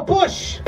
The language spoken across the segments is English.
Yo, Bush!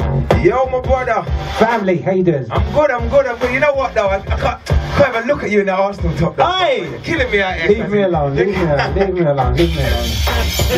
Yo, my brother. Family, how you doing? I'm good, I'm good, I'm good. You know what, though? I, I can't, can't even look at you in the Arsenal top. Aye! You're killing me out here. Leave me alone, leave me alone, leave me alone, leave me alone.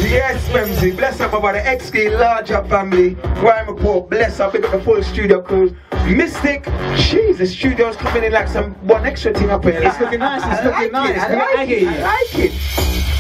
yes, Memzee. Bless up, my brother. Edski, large up family. Grime Report, bless up. Big up the full studio crew. Mystic, jeez, the studio's coming in like some one extra thing up here. It's looking nice, it's I looking like nice. It, I like it, I like it.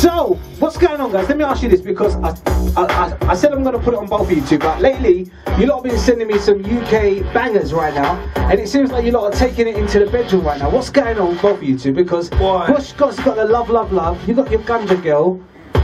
So, what's going on, guys? Let me ask you this because I, I, I, I said I'm going to put it on both of you two, but lately, you lot have been sending me some UK bangers right now, and it seems like you lot are taking it into the bedroom right now. What's going on both of you two? Because Why? Bush got, got the love, love, love. You got your ganja girl.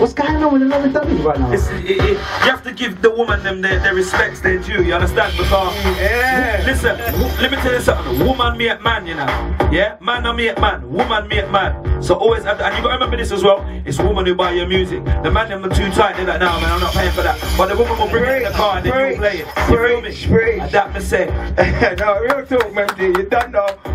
What's going on with the lovey dovey right now? It's, it, it, you have to give the woman them their, their respects, their due. You understand? Because Yeah. listen, let me tell you something. Woman make man, you know. Yeah, man no make man. Woman make man. So always, have to, and you got to remember this as well. It's woman who buy your music. The man them are too tight. They're like, nah, man, I'm not paying for that. But the woman will bring it in the car and then you play it. You feel me? Preach, preach. And that me say. no, real talk, man. dear, You done know.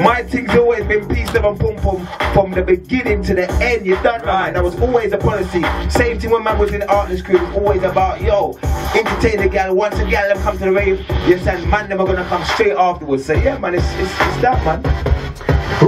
My thing's always been peace, love, and pum pum from the beginning to the end. You done know, man. That was always a policy. Thing when man was in the Heartless crew. Was always about yo, entertain the gal. Once gal them come to the rave, yes, and man them are gonna come straight afterwards. So yeah, man, it's it's, it's that man.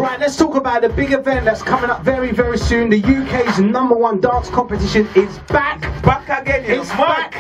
Right, let's talk about the big event that's coming up very, very soon. The UK's number one dance competition is back. Back again, It's know, back.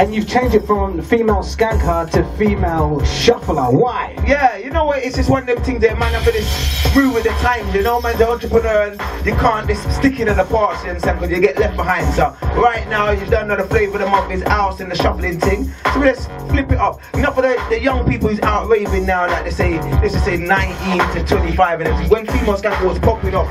And you've changed it from female skanker to female shuffler. Why? Yeah, you know what? It's just one of them things that man have to screw with the times. You know, man's an entrepreneur and you can't be sticking in the past, you understand? Because you get left behind. So right now, you don't know the flavour of the month is house and the shuffling thing. So let's flip it up. Not for the, the young people who's out raving now, like they say, let's just say 19 to 25. And when female skanker was popping up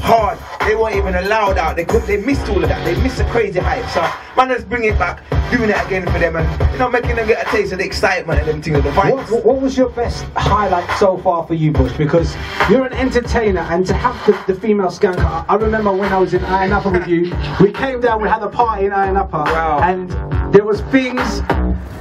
hard, they weren't even allowed out. They they missed all of that. They missed the crazy hype. So man, let's bring it back, doing it again for them, and you know, making them get a taste of the excitement and them things of the vibes. What, what- was your best highlight so far for you, Bush? Because you're an entertainer, and to have the, the female skanker, I, I remember when I was in Ayia Napa with you, we came down, we had a party in Ayia Napa, Wow. and there was things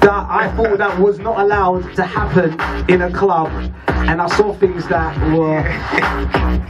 that I thought that was not allowed to happen in a club, and I saw things that were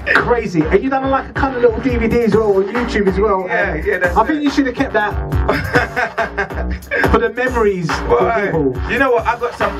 crazy. And you done like a kind of little DVD as well on YouTube as well. Yeah, yeah, that's I think you should have kept that for the memories Well, hey, people. you know what? I got some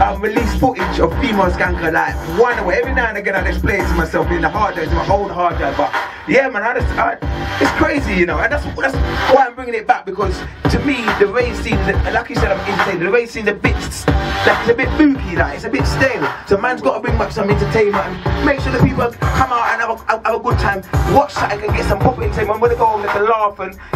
unreleased footage of female skanker like one away. Every now and again, I display it to myself in the hard drive, my old hard drive. But yeah, man, I just, I, it's crazy, you know. And that's that's why I'm bringing it back because to me, the rave scene, like you said, I'm insane. The rave scene's a bit, like it's a bit booky, like it's a bit stale. So man's got to bring back some entertainment and make sure the people come out and have a, have a good time. Watch something and get some pop entertainment. When they go home, can laugh and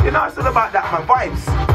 you know, it's all about that, man. Vibes.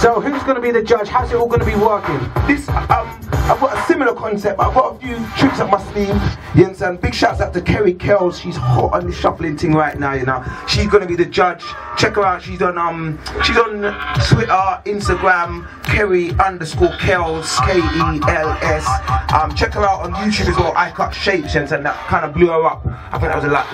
So who's going to be the judge? How's it all going to be working? this um I've got a similar concept. I've got a few tricks up my sleeve. You understand? Big shouts out to Kerry Kells. She's hot on the shuffling thing right now. You know, she's gonna be the judge. Check her out. She's on um she's on Twitter, Instagram, Kerry underscore Kells K E L S. Um, check her out on YouTube as well. I cut shapes and that kind of blew her up. I think that was like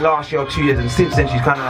last year or two years, and since then she's kind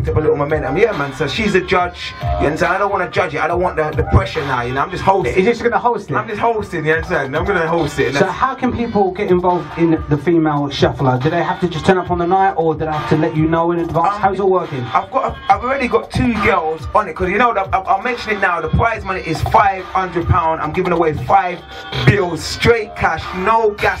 a little momentum. Yeah, man. So she's a judge. You understand? I don't want to judge it. I don't want the, the pressure now. You know, I'm just hosting. Is just going to host it? I'm just hosting, you understand? I'm gonna host it. so how can people get involved in the female shuffler? Do they have to just turn up on the night, or do they have to let you know in advance? Um, How's it working? I've got, I've already got two girls on it because you know, I'll, I'll mention it now. The prize money is five hundred pound. I'm giving away five bills, straight cash, no gas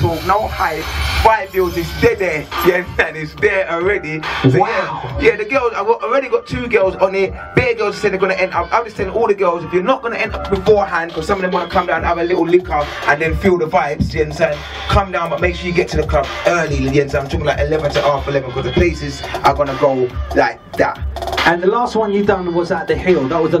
talk, no hype. Five bills is dead there, yeah, and it's there already. So Wow. yeah, yeah, the girls. I've already got two girls on it. Bare girls said they're gonna enter. I'm, I'm just telling all the girls if you're not gonna enter beforehand, because some of them want to come down, have a little liquor, and then feel the vibes. You understand? Come down, but make sure you get to the club early. You understand? I'm talking like 11 to half 11 because the places are gonna go like that. And the last one you done was at the Hill. That was the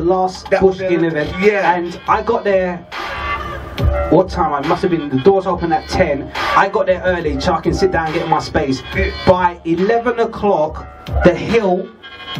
last That Bushkin the- event. yeah. And I got there. What time? I must have been. The doors open at ten. I got there early so I can sit down and get my space. By eleven o'clock, the Hill.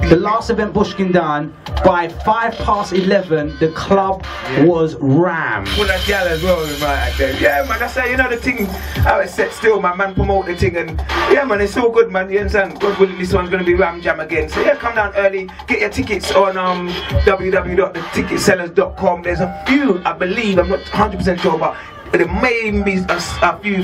The last event Bushkin done by five past eleven, the club was rammed. Full of gal as well, man. Yeah, man. That's how you know the thing. How it's set still, my Man promote the thing, and yeah, man. It's so good, man. You understand? God willing, this one's gonna be Ram Jam again. So yeah, come down early. Get your tickets on um www.theticketsellers.com. There's a few, I believe. I'm not 100 percent sure, but there may be a, a few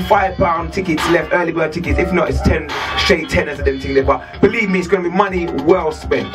five pound tickets left, early bird tickets. If not, it's ten straight tenors them things there. But believe me, it's gonna be money well spent.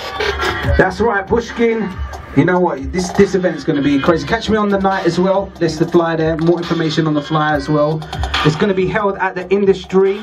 That's right, Bushkin. You know what? This this event is going to be crazy. Catch me on the night as well. There's the flyer there. More information on the flyer as well. It's going to be held at the Industry,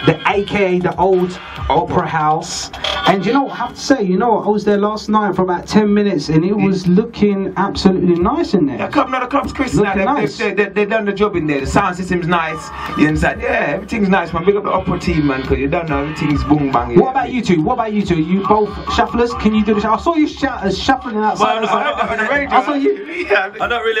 the AKA the Old Opera House. And you know, what? I have to say, you know, what? I was there last night for about 10 minutes, and it was looking absolutely nice in The there. club, no, the club's crisp Looking now. They've, nice. they've, they've, they've done the job in there. The sound system's nice. You understand? Yeah, everything's nice, man. Big up the opera team, man, because you don't know everything's boom bang. yeah. What about you two? What about you two? You both shufflers? Can you do the? I saw you shout, uh, shuffling outside. Well, I- I- On the radio, I saw you. Yeah. I'm not really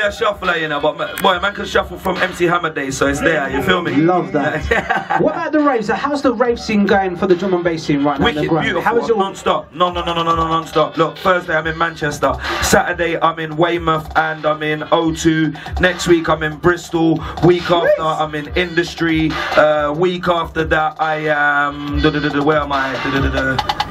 a shuffler, you know, but ma- boy, man can shuffle from MC Hammer days, so it's there. You feel me? Love that. what about the raves? How's the rave scene going for the drum and bass scene right now? Wicked, The grind? beautiful, How it? all- non-stop. No, no, no, no, no, no, non-stop. Look, Thursday I'm in Manchester. Saturday I'm in Weymouth and I'm in O2. Next week I'm in Bristol. Week after I'm in Industry. Uh, week after that I am. where am I?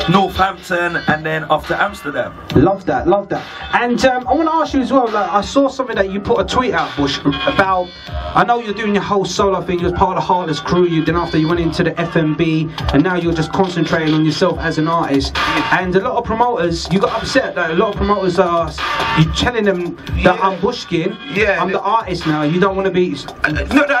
Northampton and then off to Amsterdam. Love that, love that. And um, I want to ask you as well. Like, I saw something that you put a tweet out, Bush, about. I know you're doing your whole solo thing. You was part of the Heartless crew. You then after you went into the FMB, and now you're just concentrating on yourself as an artist. And a lot of promoters, you got upset that a lot of promoters are you telling them that I'm Bushkin. Yeah, I'm the artist now. You don't want to be. No, no,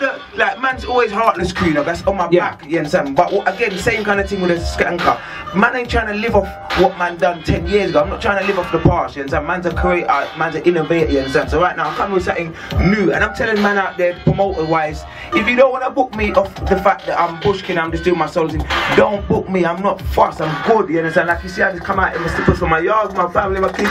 no, like man's always heartless crew, though. That's on my Yeah. back, you understand? But again, same kind of thing with a skanker. Man ain't trying to live off what man done 10 years ago. I'm not trying to live off the past, you understand? Man's a creator, man's an innovator, you understand? So right now, I'm coming with something new, and I'm telling man out there, promoter wise, if you don't want to book me off the fact that I'm Bushkin, I'm just doing my solo thing, don't book me. I'm not fast, I'm good, you understand? Like you see, I just come out in my slippers for my yard, my family, my kids.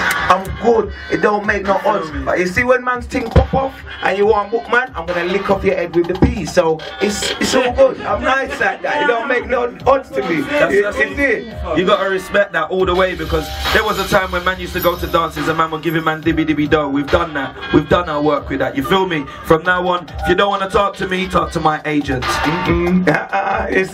I'm good. It don't make no odds. But you see, when man's thing pop off and you want book man, I'm gonna lick off your head with the piece. So it's it's all good. I'm nice like that. It don't make no odds to me. That's, that's it. You gotta respect that all the way because there was a time when man used to go to dances and man would give him man dibby dibby dough. We've done that. We've done our work with that. You feel me? From now on, if you don't want to talk to me, talk to my agents. Mm-mm. uh, it's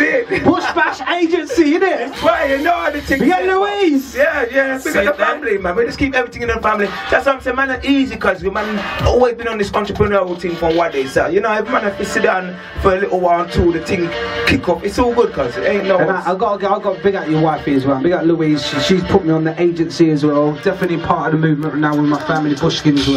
it. Bush Bash Agency, innit? Why you know how the thing. We got Louise. Yeah, yeah, we See got the family, man. We just keep everything in the family. That's what I'm saying, man. It's easy because we man always been on this entrepreneurial thing from what they say. You know, every man have to sit down for a little while until the thing kick off. It's all good, cause it ain't no. And I, I got, I got big out your wifey as well. Big out Louise. She, she's put me on the agency as well. Definitely part of the movement now with my family Bushkin as well.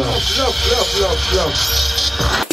love, love, love.